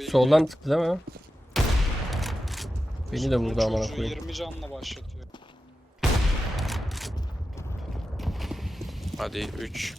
Soldan çıktı değil mi? Beni de vurdu amına koyayım. 20 canla başlatıyor. Hadi 3.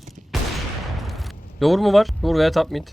Lower mu var? Lower veya top mid.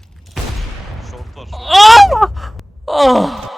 Short var. Short. Ah!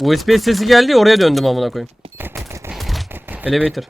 USB sesi geldi ya, oraya döndüm amına koyayım. Elevator.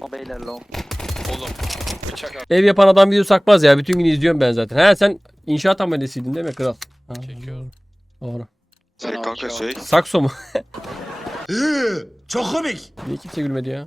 Long beyler long. Oğlum bıçak. Ev yapan adam video sakmaz ya. Bütün gün izliyorum ben zaten. He sen inşaat amelesiydin değil mi kral? Ha, Çekiyorum. Doğru. Sen Şey kanka şey. Sakso mu? Çok komik. Niye kimse gülmedi ya?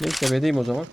Neyse bedeyim o zaman.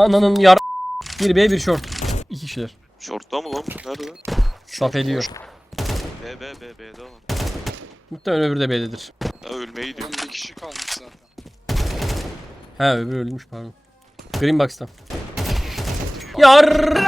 Ananın yar... Bir B bir short. İki kişiler. Short'ta mı lan? Nerede? Saf ediyor. B B B B'de lan. Muhtemelen öbürü de B'dedir. Ha ölmeye gidiyor. Oğlum bir kişi kalmış zaten. He öbürü ölmüş pardon. Green Box'ta. Yar.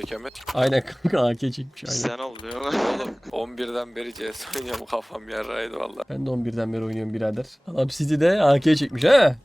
Çekemez. Aynen kanka AK çekmiş aynen. Sen al ya. Oğlum 11'den beri CS oynuyorum kafam yarraydı valla. Ben de 11'den beri oynuyorum birader. Adam City'de AK çekmiş he.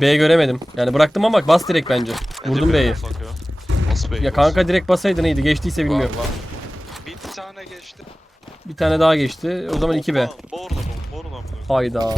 B göremedim. Yani bıraktım ama bas direkt bence. Vurdum B'yi. Nasıl B'yi? Ya kanka direkt basaydı neydi? Geçtiyse bilmiyorum. Var, var. Bir tane geçti. Bir tane daha geçti. O zaman 2B. Bu orada bu. Bu orada mı? Hayda.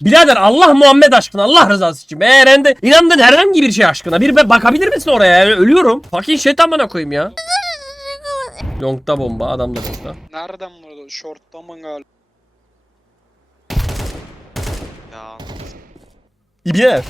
Birader Allah Muhammed aşkına Allah rızası için. Eğer ende inandığın herhangi bir şey aşkına bir bakabilir misin oraya? Yani ölüyorum. Fucking şeytan bana koyayım ya. Long'da bomba adam da long'da. Nereden vurdu? Short'ta mı galiba? Ya İbneler.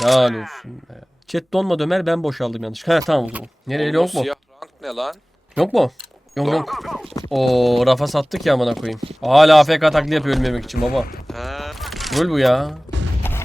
Helal olsun be. Chat donmadı Ömer ben boşaldım yanlış. Ha tamam o zaman. Nereye long mu? Siyah rank ne lan? Yok mu? Yok yok. Oo rafa sattık ya amına koyayım. Hala AFK taklidi yapıyor ölmemek için baba. He. Rol bu ya.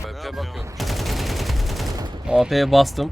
Bakıyormuş. AP'ye bastım.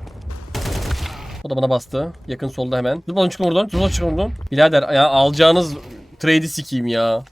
O da bana bastı. Yakın solda hemen. Zıplayın çıkın buradan. Zıplayın çıkın buradan. Birader ya alacağınız trade'i sikeyim ya.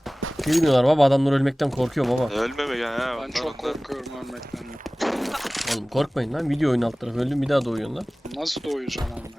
Bilmiyorlar baba adamlar ölmekten korkuyor baba. Ölmeme ya. Ben ondan çok önden. korkuyorum ölmekten. Oğlum korkmayın lan video oyun alt tarafı. Öldüm bir daha doğuyorsun lan. Nasıl doyacağım onunla?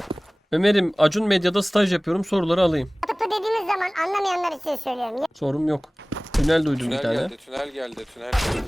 Ömer'im Acun Medya'da staj yapıyorum soruları alayım. Tıpı dediğimiz zaman anlamayanlar için söylüyorum. Sorum yok. Tünel duydum bir Tünel tane. geldi, tünel geldi, tünel geldi.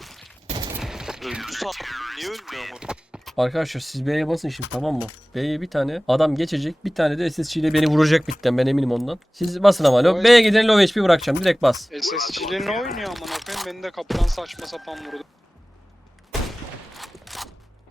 Öldü sandım. Niye ölmüyor ama? Arkadaşlar siz B'ye basın şimdi tamam mı? B'ye bir tane adam geçecek. Bir tane de SSC ile beni vuracak bitten ben eminim ondan. Siz basın ama. Lo- B'ye gidin low HP bırakacağım. Direkt bas. SSC'li ne oynuyor amına koyayım? Beni de kapıdan saçma sapan vurdu.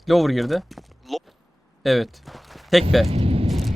Lower girdi. Evet. Tek B.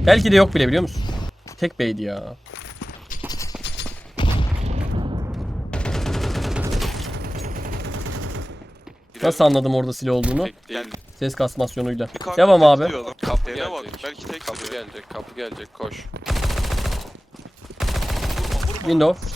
Belki de yok bile biliyor musun? Tek B'ydi ya. Nasıl anladım orada silah olduğunu? Tek değil. Ses kasmasyonuyla. Kanka Devam tek abi. diyor adam. Kapı bak. gelecek. Belki tek Kapı diyor. gelecek, kapı gelecek, koş. Vurma vurma. Window.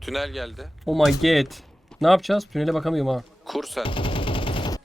Tünel geldi. Oh my god. Ne yapacağız? Tünele bakamıyorum ha. Kur sen.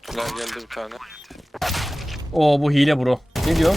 Tünel geldi bir tane. Oo bu hile bro. Ne diyor?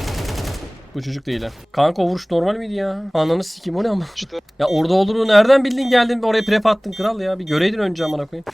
Bu çocuk da hile. Kanka o vuruş normal miydi ya? Ananı sikeyim o ne ama. İşte Ya orada olduğunu nereden bildin geldin oraya prep attın kral ya. Bir göreydin önce amına koyayım.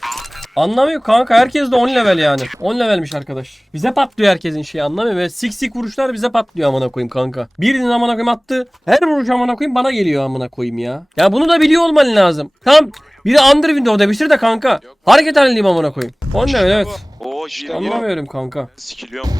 Anlamıyor kanka herkes de 10 level yani. 10 levelmiş arkadaş. Bize patlıyor herkesin şeyi anlamıyor. Ve sik sik vuruşlar bize patlıyor amına koyayım kanka. Birinin amına koyayım attı. Her vuruş amına koyayım bana geliyor amına koyayım ya. Ya bunu da biliyor olman lazım. Tamam. Biri under window demiştir de kanka. Hareket halindeyim amına koyayım. 10 level evet. Oo İşte işte Anlamıyorum kanka. Sikiliyorum.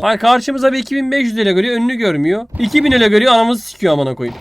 Hayır karşımıza bir 2500 ile görüyor önünü görmüyor. 2000 ile görüyor anamızı sikiyor amına koyayım.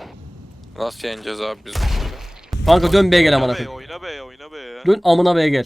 Nasıl yeneceğiz abi biz? Kanka dön B'ye gel amına Oyna be, koyayım. oyna be, oyna be ya. Dön amına B'ye gel.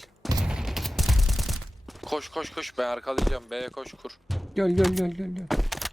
Koş koş koş ben arkalayacağım. B'ye koş kur. Gel gel gel gel. gel.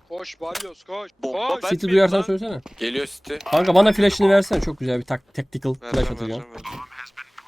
koş Balyoz koş. Bomba Koş. ben- City miyim duyarsan lan? söylesene. Geliyor City. Kanka bana flash'ını versene çok güzel bir tak tactical flash atacağım.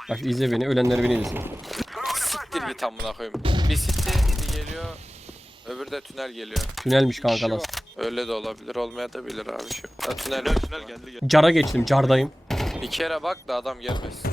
Bak izle beni ölenleri beni izlesin. Siktir git amına koyayım. Bir City bir geliyor. Öbürü de tünel geliyor. Tünelmiş kanka lan. Öyle de olabilir, olmaya da bilir abi şu. Ha, tünel, Tünel tünel geldi geldi. Cara geçtim cardayım. Bir kere bak da adam gelmesin.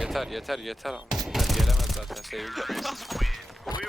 Yeter yeter yeter ama. Yeter, Gelemez zaten sevgili.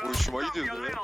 Hoşuma gidiyordu ya.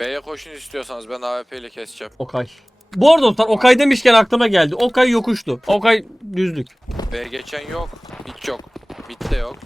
B'ye koşun istiyorsanız ben AWP ile keseceğim. Okay. Bu arada dostlar Okay demişken aklıma geldi. Okay yokuştu. Okay düzlük. B geçen yok. Hiç yok. Mid de yok.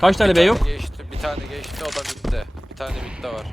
Kaç tane B yok? Geçti. Bir tane geçti o da midde. Bir tane midde var.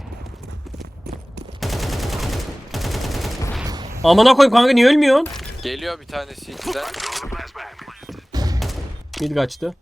Amına koyayım kanka niye ölmüyorsun? Geliyor bir tane City'den. Mid kaçtı.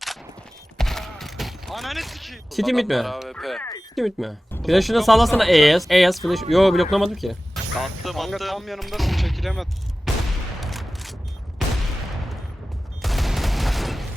Ananı sikeyim. City mid mi? Adamlar AWP. City mid mi? Flash'ını sallasana AS. AS flash. Yo bloklamadım ki. Attım Kanka attım. tam yanımdasın çekilemedim.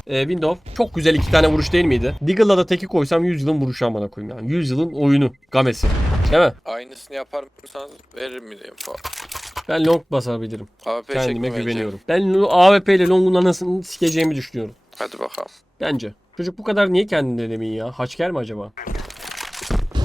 Ee, Windows. Çok güzel iki tane vuruş değil miydi? Diggle'la da teki koysam 100 yılın vuruşu amına koyayım yani. 100 yılın oyunu. Gamesi. Değil mi? Aynısını yapar mısınız veririm mi diyeyim falan. Ben long basabilirim. AWP Kendime çekmeyeceğim. güveniyorum. Ben lo- AWP ile long'un anasını sikeceğimi düşünüyorum. Hadi bakalım. Bence. Çocuk bu kadar niye kendini demeyin ya? Haçker mi acaba?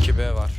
2B var.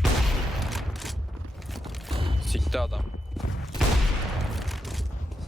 Sikti adam.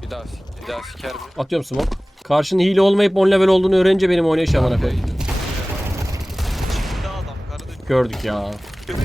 Bir daha sik. Bir daha siker mi? Atıyorum smoke. Karşının hile olmayıp 10 level olduğunu öğrenince benim oynayış amına koyayım. Çıktı adam kardeşim. Gördük ya.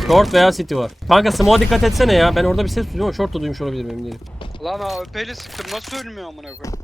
Short veya city var. Kanka smoke'a dikkat etsene ya. Ben orada bir ses duydum ama short da duymuş olabilirim emin değilim. Lan AWP ile sıktım nasıl ölmüyor amına koyayım.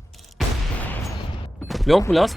Long mu last?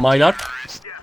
Maylar.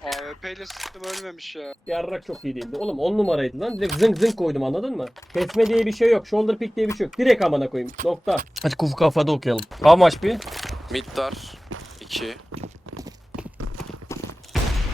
AWP ile sıktım ölmemiş ya. Yarrak çok iyi değildi. Oğlum 10 numaraydı lan. Direkt zınk zınk koydum anladın mı? Kesme diye bir şey yok. Shoulder pick diye bir şey yok. Direkt amına koyayım. Nokta. Hadi kufu kafada okuyalım. How much bir? Mid var. 2.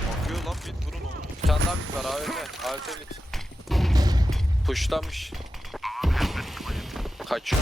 Bakıyor lan bir vurun onu. Bir tane daha mid var AWP. AWP mid. Pushlamış. Kaçıyor.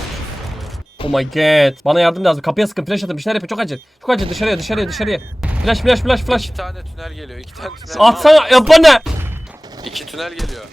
Oh my god. Bana yardım lazım. Kapıya sıkın. Flash atın. Bir şeyler yapın. Çok acil. Çok acil. Dışarıya dışarıya dışarıya. Flash flash flash flash. İki tane tünel geliyor. iki tane tünel. Atsana yapana. İki tünel geliyor.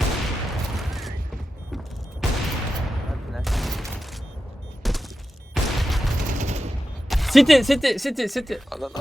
City city city city.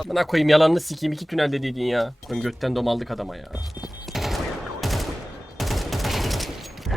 Bana koyayım yalanını sikeyim. iki tünel dediydin ya. Ben götten domaldık adama ya.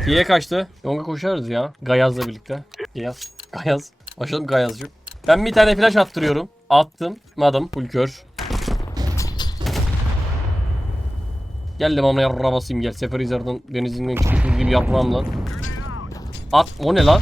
Diye kaçtı. Yonga koşarız ya. Gayaz'la birlikte. Gayaz. Gayaz. Başladım Gayaz'cım. Ben bir tane flash attırıyorum. Attım. Madım. Full kör. Gel de bana yarra basayım gel. Seferizer'dan denizinden çıkmış gibi yaprağım lan. At. O ne lan?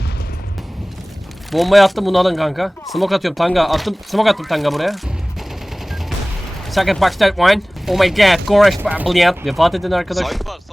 Bombayı attım bunu alın kanka. Smoke atıyorum tanga. Attım. Smoke attım tanga buraya. Second box that one. Oh my god. Goresh brilliant. Vefat eden arkadaş.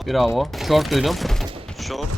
Bravo. Short duydum. Short.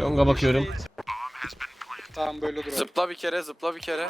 Longa bakıyorum. Tamam böyle dur. Zıpla bir kere zıpla bir kere.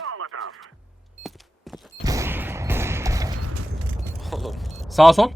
Oğlum. Sağ sol.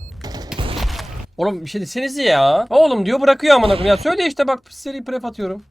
Oğlum bir şey desenize ya. Oğlum diyor bırakıyor amına koyayım. Ya söyle işte bak seri pref atıyorum.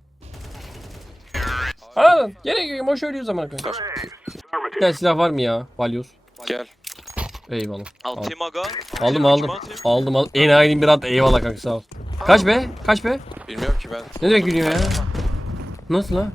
Anladın? Gerek yok. Boş koyayım. Dur. Bir tane silah var mı ya? Valyos. Gel. Eyvallah. Altayım aga. Aldım aldım. Aldım aldım. En aynı bir at. Eyvallah kanka sağ ol. Kaç be? Kaç be? Bilmiyorum ki ben. Ne demek gülüyor ya? Nasıl lan?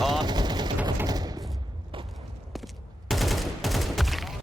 Aa.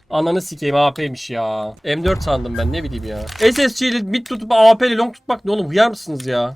Ananı sikeyim AP'miş ya. M4 sandım ben ne bileyim ya. SSC ile mid tutup AP ile long tutmak ne oğlum hıyar mısınız ya?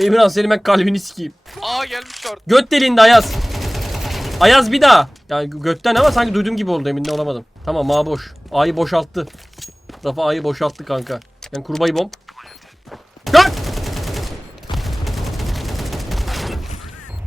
Emirhan senin ben kalbini sikeyim. Aa gelmiş short. Göt deliğinde Ayaz. Ayaz bir daha. Yani götten ama sanki duyduğum gibi oldu emin de olamadım. Tamam A boş. A'yı boşalttı. Rafa A'yı boşalttı kanka. Ben kurbayı bomb. Gök!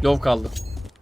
Lov kaldı.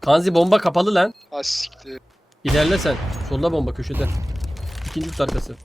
Kanzi bomba kapalı lan. Ha siktir. İlerle sen. Solda bomba köşede. İkinci tut arkası.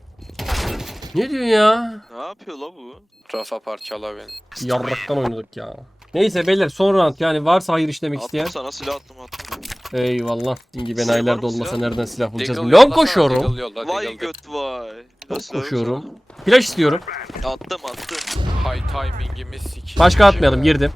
Ne diyorsun ya? Ne yapıyor la bu? Rafa parçala beni. Yarraktan oynadık ya. Neyse beyler son round yani varsa hayır işlemek Attım isteyen. sana silah attım attım. Eyvallah. İngi ben Silah var aylarda mı olmasa silah? nereden silah bulacağız? Deagle Long yollasana, koşuyorum. Deagle yolla, Vay Deagle. göt vay. Long yok koşuyorum. Flash istiyorum. Attım attım. High timing'imi sik. Başka atmayalım girdim.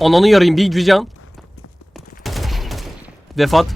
Ananı yarayım bir bir can. Vefat.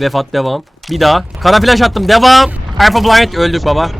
Vefat devam. Bir daha. Kara flash attım devam. Alpha blind öldük baba.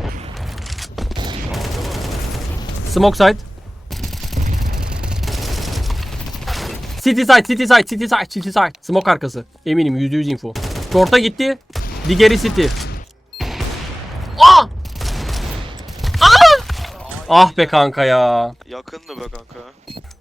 Smoke side. City side, city side, city side, city side. Smoke arkası. Eminim %100 info. Short'a gitti. Digeri city. Ah! Ah! Ah be kanka ya. Yakındı be kanka.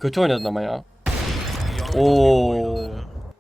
Kötü oynadın ama ya. Oo.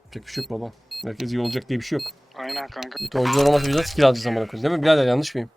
Yapacak bir şey yok baba. Herkes iyi olacak diye bir şey yok. Aynen kanka. Kötü oyuncular olmasa biz nasıl skill alacağız amına koyayım değil mi birader yanlış mıyım?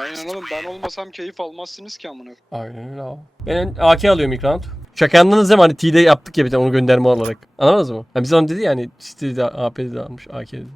Aynen oğlum ben olmasam keyif almazsınız ki amına. Aynen öyle abi. Ben AK alıyorum ilk round. Şaka anladınız değil mi? Hani T'de yaptık ya bir tane onu gönderme olarak. Anlamadınız mı? Yani biz onu dedi yani City'de AP'de de almış AK dedi.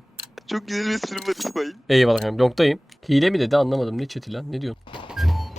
Çok güzel bir esprim var İsmail. Eyvallah kanka. Long'dayım. Hile mi dedi anlamadım. Ne chat'i lan? Ne diyorsun?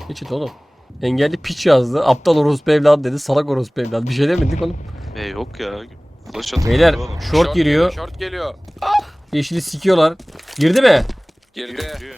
Ne chat'i oğlum? Engelli piç yazdı. Aptal orospu evladı dedi. Salak orospu evladı. Bir şey demedik oğlum. E yok ya. Flash atıyor Beyler oğlum. short giriyor. Short geliyor. Yeşili sikiyorlar. Girdi mi? Girdi. Giriyor,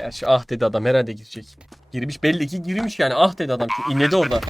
giriyor. Gerçi ah dedi adam herhalde girecek. Girmiş belli ki girmiş yani ah dedi adam. Çünkü inledi orada.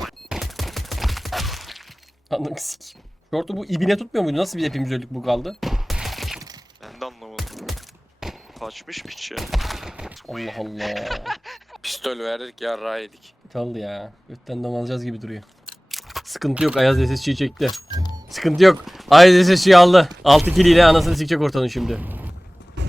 Anladım sik. Short'u bu ibine tutmuyor muydu? Nasıl bir hepimiz öldük bu kaldı? Ben de anlamadım. Kaçmış piç ya. Allah Allah. Pistol verdik yarrağı yedik. Kaldı ya. Götten dam alacağız gibi duruyor. Sıkıntı yok. Ayaz SSC'yi çekti. Sıkıntı yok. Ayaz SSC'yi aldı. 6 kill ile anasını sikecek ortanın şimdi.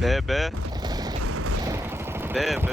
B B. B B.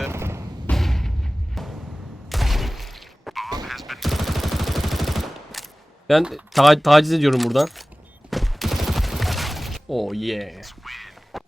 Ben ta- taciz ediyorum buradan. Oh yeah.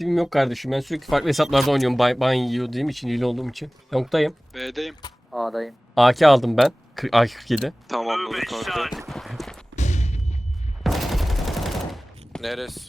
Bilgim yok kardeşim. Ben sürekli farklı hesaplarda oynuyorum. Ban, ban yiyor dediğim için, hile olduğum için. Yonk'tayım. B'deyim. A'dayım. AK aldım ben. Kır- AK-47. Tamamladı kanka. Neresi?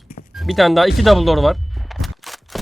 Bir tane daha. iki double door var.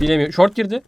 Bilemiyorum. Short girdi.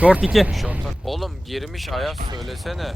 Short 2. Short'a. Oğlum girmiş Ayaz söylesene.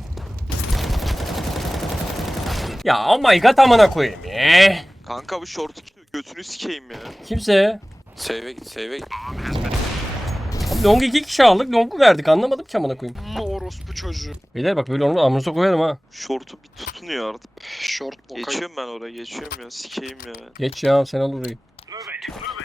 Ya oh my god amına koyayım ya. Kanka bu short götünü sikeyim ya. Kimse. Save'e git save'e git. Abi Long iki kişi aldık. Long'u verdik. Anlamadım ki amına koyayım. Amma orospu çocuğu. Beyler bak böyle onu amına koyarım ha. Short'u bir tutunuyor artık. Short bokayım. Geçiyorum ben oraya geçiyorum ya sikeyim ya. Geç ya sen al orayı.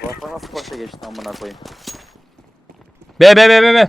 Rafa nasıl başa geçti amına koyayım. Be be be be be.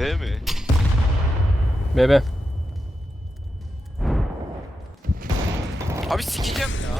B mi? Be be. Abi sikeceğim ya.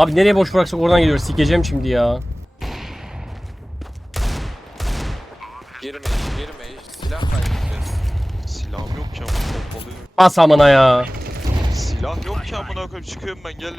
Abi nereye boş bıraksak oradan geliyor. Sikeceğim şimdi ya. Girmeyin girmeyin. Silah kaybedeceğiz. Silahım yok ki ama pompalıyım. Bas amına ya. Silah yok ki amına koyayım çıkıyorum ben gel.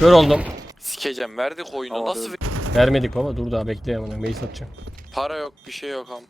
Kör oldum. Sikeceğim verdik oyunu. Nasıl. Vermedik baba dur daha bekle amına. Mail satacağım. Para yok bir şey yok am.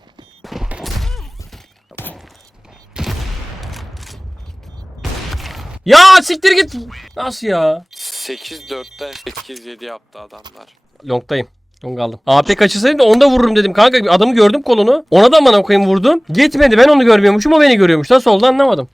Ya siktir git. Nasıl ya? 8-4'ten 8-7 yaptı adamlar. Long'dayım. Long aldım. AP kaçırsaydım da onda vururum dedim. Kanka adamı gördüm kolunu. Ona da amına koyayım vurdum. Gitmedi ben onu görmüyormuşum o beni görüyormuş. Nasıl oldu anlamadım.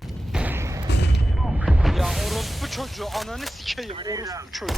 Ya orospu çocuğu ananı sikeyim orospu çocuğu.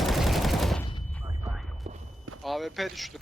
AWP düştü.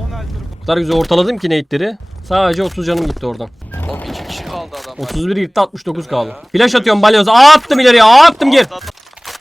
10 eldir O kadar güzel ortaladım ki nade'leri. Sadece 30 canım gitti oradan. 31 gitti 69 kaldı. Flash atıyorum balyoza. Aa attım ileriye. Aa attım gir.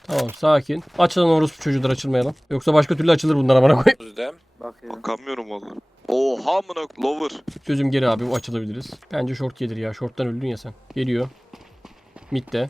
Tamam sakin. Açılan orospu çocuğudur açılmayalım. Yoksa başka türlü açılır bunlar amına koyayım. Düzdem. Bakıyorum. Bakamıyorum valla. Oha amına lower. Gözüm geri abi bu açılabiliriz. Bence short gelir ya. Short'tan öldün ya sen. Geliyor. Mid'de.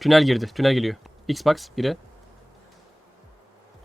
Tünel girdi. Tünel geliyor. Xbox biri.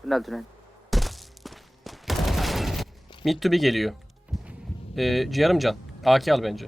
Tünel tünel. Mid to be geliyor. Ee, ciğerim can. AK al bence.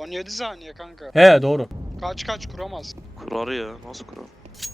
17 saniye kanka. He doğru. Kaç kaç kuramaz. Kurar ya nasıl kurar?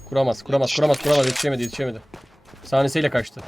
Kuramaz, kuramaz, kuramaz, kuramaz. Yetişemedi, yetişemedi. Saniseyle kaçtı.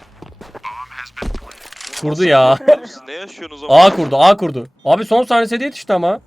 Kurdu ya. Siz ne yaşıyorsunuz ama? A kurdu, A kurdu. Abi son saniyede yetişti ama.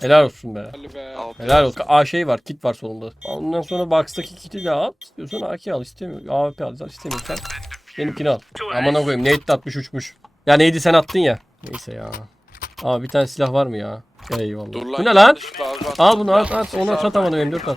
Helal olsun be. Ali be. Al, Helal olsun. A şey var, kit var sonunda. Ondan sonra box'taki kiti de at. Diyorsan AK al, istemiyor. AWP al, al istemiyorsan. Benimkini al. Aman koyayım, nade de atmış uçmuş. Ya neydi sen attın ya. Neyse ya. Abi bir tane silah var mı ya? Eyvallah. Dur Bu lan. ne lan? al bak. Al bunu at at. Onu satamadım M4 at.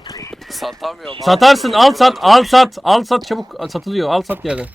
Satamıyorum. Satarsın al sat al sat al sat çabuk satılıyor al sat yerden.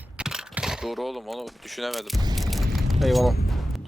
Dur oğlum onu düşünemedim. Eyvallah.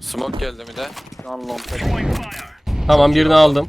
Smoke geldi mi de? Long. Tamam birini aldım.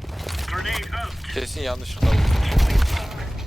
Kesin yanlışlıkla.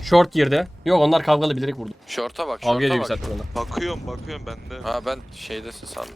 Short girdi. Yok onlar kavgalı bilerek vurdu. Short'a bak. Kavga Short'a ediyor bak. zaten onlar. Bakıyorum bakıyorum ben de. Ha ben şeydesin sandım.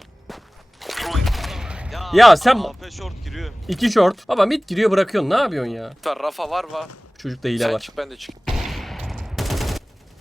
Ya sen- AP short giriyor. İki short. Baba mid giriyor bırakıyorsun ne yapıyorsun ya? Var Rafa var var. Bu çocukta hile Sen var. çık ben de çık.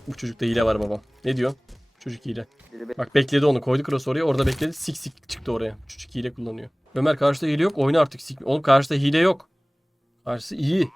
Bu çocukta hile var baba. Ne diyor? Çocuk hile. Bak bekledi onu koydu cross oraya orada bekledi sik sik çıktı oraya. Çocuk hile kullanıyor. Ömer karşıda hile yok oyna artık sik. Oğlum karşıda hile yok. Karşısı iyi.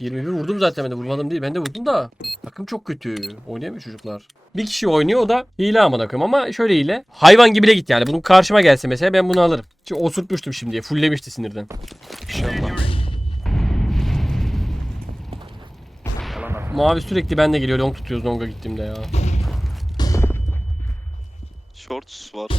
21 vurdum zaten ben de vurmadım değil. Ben de vurdum da. Takım çok kötü. Oynayamıyor çocuklar. Bir kişi oynuyor o da hile amına koyayım ama şöyle hile. Hayvan gibi de git yani. Bunun karşıma gelse mesela ben bunu alırım. Çünkü osurtmuştum şimdiye. Fulllemişti sinirden. İnşallah. Mavi sürekli bende geliyor. Long tutuyoruz longa gittiğimde ya. Shorts var.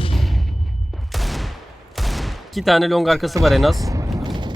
İki tane long arkası var en az.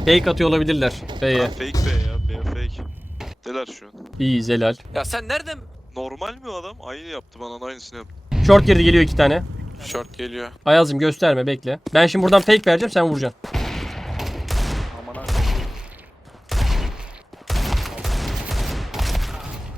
Fake atıyor olabilirler. B'ye. fake be ya. B fake. Deler şu an. İyi zelal. Ya sen nereden? Normal mi adam? Aynı yaptı bana aynısını yaptı. Short girdi geliyor iki tane. Short geliyor. Ayaz'ım gösterme bekle. Ben şimdi buradan fake vereceğim sen vuracaksın.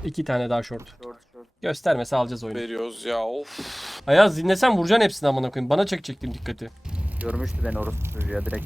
İki tane daha short. short short. Göstermese alacağız oyunu. Veriyoruz ya of. Ayaz dinlesen vuracaksın hepsini amına koyayım. Bana çekecektim dikkati. Görmüştü beni orospu çocuğu ya direkt.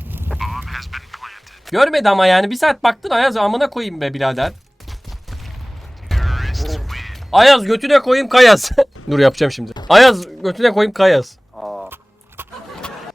Görmedi ama yani bir saat baktın Ayaz amına koyayım be birader. Ayaz götüne koyayım kayaz. Dur yapacağım şimdi. Ayaz götüne koyayım kayaz. Aa.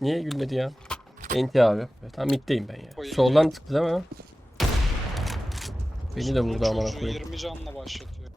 Niye gülmedi ya? Enti abi. Evet, tam middeyim ben ya. Koyayım Soldan tıktı değil mi? Beni de vurdu amına koyayım. 20 canla başlatıyor.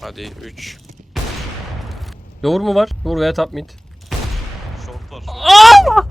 Hadi 3. Doğru mu var? Doğru veya top mid. Short var. Short.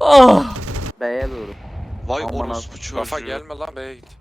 Ah! B'ye doğru. Vay Aman orospu çocuğu. Rafa gelme lan B'ye git.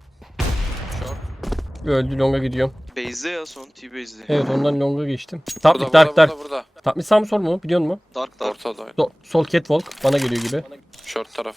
Öldü longa gidiyorum. Base'de ya son T-base'de. Evet ondan longa geçtim. Top Burada dark burada dark. burada burada. Top mid sağ mı sol mu biliyor musun? Dark dark. Ortada. So- sol catwalk bana geliyor gibi. Short taraf.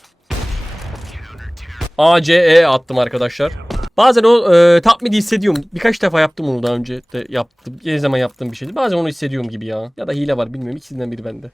A, C, E attım arkadaşlar. Bazen o e, top mid hissediyorum. Birkaç defa yaptım onu daha önce de yaptım. Ne zaman yaptığım bir şeydi. Bazen onu hissediyorum gibi ya. Ya da hile var bilmiyorum. İkisinden biri bende.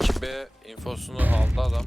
2B infosunu aldı adam.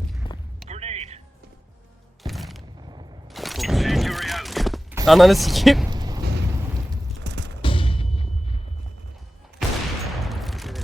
Ananı sikeyim.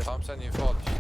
Tamam sen info al işte.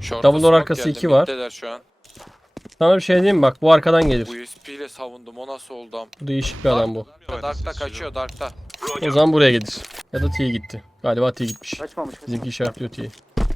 Short'a Double door smoke arkası geldi, iki var. middeler şu an. Sana bir şey diyeyim mi? Bak bu arkadan gelir. USP ile savundum o nasıl oldu am? Bu değişik bir adam bu. Dark'ta kaçıyor Dark'ta. O zaman buraya gelir. Ya da T gitti. Galiba T gitmiş. Kaçmamış mı? Bizimki işaretliyor T'yi.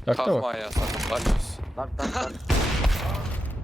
Yaktı mı? Kalkma ayağa sakın Barrios. Lan lan lan.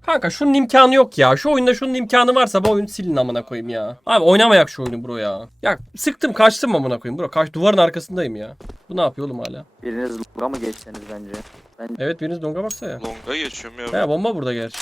Kanka şunun imkanı yok ya. Şu oyunda şunun imkanı varsa bu oyunu silin amına koyayım ya. Abi oynamayak şu oyunu bro ya. Ya sıktım kaçtım amına koyayım bro. Kaç duvarın arkasındayım ya. Bu ne yapıyor oğlum hala? Biriniz longa mı geçseniz bence? Ben Evet biriniz donga baksa ya. Long'a geçiyorum ya. He bomba burada gerçi.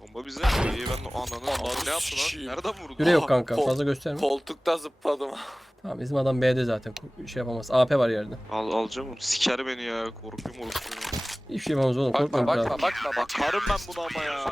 Bomba bize. İyi ben ananı abi ne yaptı lan? Nereden vurdu? Süre yok kanka fazla gösterme. Koltukta zıpladım. Tamam bizim adam B'de zaten. Şey yapamaz. AP var yerde. Al alacağım onu. Siker beni ya. Korkuyorum orospu. Hiçbir şey yapamaz oğlum. Bakma Korkma bakma bakma bak. Bakarım ben buna ama ya.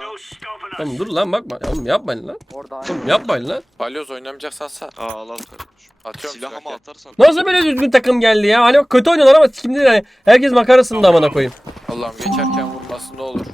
Oğlum dur lan bakma. Ya Oğlum yapmayın lan. orada Oğlum yapmayın lan. Balyoz oynamayacaksan sen. Aa al al kardeşim. Atıyorum Silah silahı. ama atarsan. Nasıl böyle düzgün takım geldi ya? Hani kötü oynuyorlar ama kimdi yani? Herkes makarasında amına koyayım. Allah'ım geçerken vurmasın ne olur.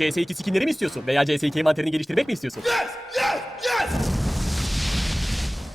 CS2 skinleri mi istiyorsun? Veya CS2 envanterini geliştirmek mi istiyorsun?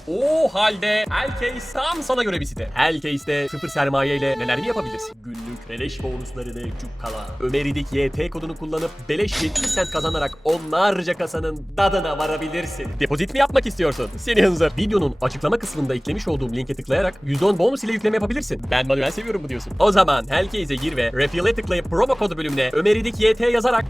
O halde Hellcase tam sana göre bir site. Hellcase'de sıfır sermaye ile neler mi yapabilirsin? Günlük beleş bonuslarını cukkala. Ömeridik YT kodunu kullanıp beleş 70 sent kazanarak onlarca kasanın dadına varabilirsin. Depozit mi yapmak istiyorsun? Seni hınzır. Videonun açıklama kısmında eklemiş olduğum linke tıklayarak %10 bonus ile yükleme yapabilirsin. Ben manuel seviyorum bu diyorsun. O zaman Hellcase'e gir ve Refill'e tıklayıp promo kodu bölümüne Ömeridik YT yazarak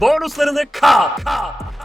bonuslarını kap. kap.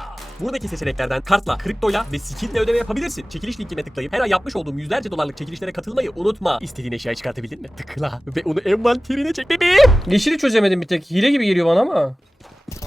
Buradaki seçeneklerden kartla, kriptoyla ve skinle ödeme yapabilirsin. Çekiliş linkime tıklayıp her ay yapmış olduğum yüzlerce dolarlık çekilişlere katılmayı unutma. İstediğin eşyayı çıkartabildin mi? Tıkla ve onu envanterine çek bebeğim. Yeşili çözemedim bir tek. Hile gibi geliyor bana ama.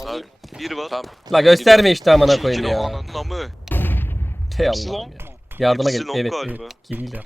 Alayım. Bir var. Tamam. La gösterme işte amına koyayım ya. Ananın amı. Hey Allah'ım ya. Yardıma gel. Evet, galiba. evet. Geliyorlar.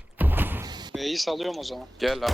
B'yi salıyorum o zaman. Gel lan.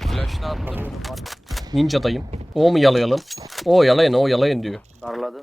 Flash'ını attım. Ninja'dayım. O mu yalayalım? O yalayın, o yalayın diyor. darladı.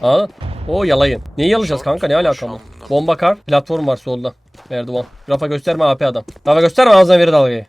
Ha? O yalayın. Neyi yalayacağız kanka? Ne alaka bu? şamlı. Bomba kar, platform var solda. Merdivan. Rafa gösterme AP adam. Rafa gösterme ağzına veri dalgayı.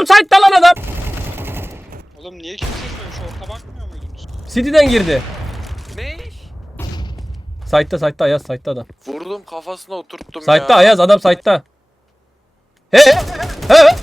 Oğlum site'da lan adam. Oğlum niye kimse söylüyor? Şu orta bakmıyor muydunuz? City'den girdi. Ne? Site'da, site'da Ayaz, site'da adam. Vurdum kafasına oturttum Site'da ya. Ayaz, adam site'da. He? He?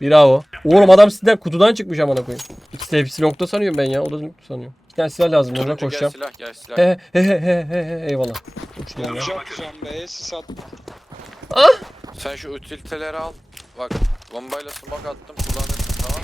Bravo. Oğlum adam sizden kutudan çıkmış amına koyayım. İkisi de hepsi nokta sanıyorum ben ya. O da nokta sanıyor. Bir tane silah lazım. Turuncu gel koşacağım. silah gel silah. He he he he he he eyvallah. Uçtum ya. Atacağım B'ye sis at. Sen şu utiliteleri al. Bak bombayla smoke attım kullanırsın tamam.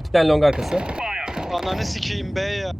İki tane long arkası. Ananı sikeyim B ya.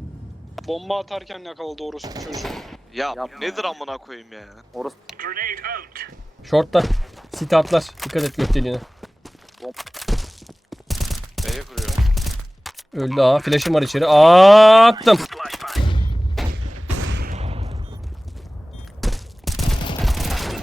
Bomba atarken yakaladı orospu çocuğu. Ya Yapma. nedir amına koyayım ya? Orospu Short'ta. City atlar. Dikkat et gökdeliğine. B'ye kuruyor. Öldü ha. Flash'ım var içeri. Attım.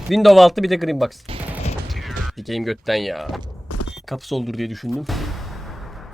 Window altı bir de green box. Dikeyim götten ya. Kapısı olur diye düşündüm.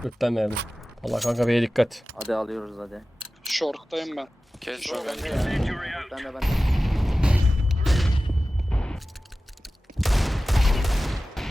Götten verdim. Allah kanka B'ye dikkat. hadi alıyoruz hadi. Short'tayım ben. Kes de bence. Ben de ben de.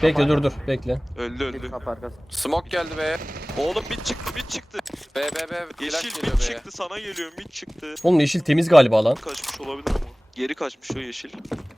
Bekle dur dur bekle. Öldü öldü. Bir kapı arkası. Smoke geldi B'ye. Oğlum mid çıktı mid çıktı. B B B. Flash Yeşil mid çıktı sana geliyor mid çıktı. Oğlum yeşil temiz galiba lan. Kaçmış olabilir ama. Geri kaçmış o yeşil.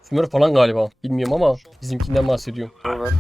Smurf falan galiba. Bilmiyorum ama bizimkinden bahsediyorum. Over.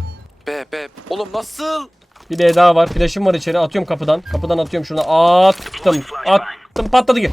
B B. Oğlum nasıl? Bir B daha var. Flash'ım var içeri. Atıyorum kapıdan. Kapıdan atıyorum şuna. Attım. Attım. Patladı ki.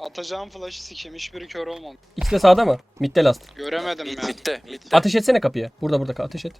Atacağım flash'ı sikeyim. Hiçbiri kör olmam. İkisi de sağda mı? Mid'de last. Göremedim ya. midde. Midde. Ateş etsene kapıya. Burada burada kal. Ateş et.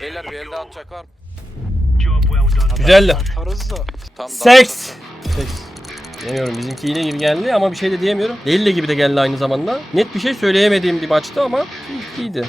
Beyler bir elde atacak var. mı? Güzeldi. Atarız da. Tam Seks. Seks. Demiyorum bizimki hile gibi geldi ama bir şey de diyemiyorum. De gibi de geldi aynı zamanda. Net bir şey söyleyemediğim bir maçtı ama iyiydi.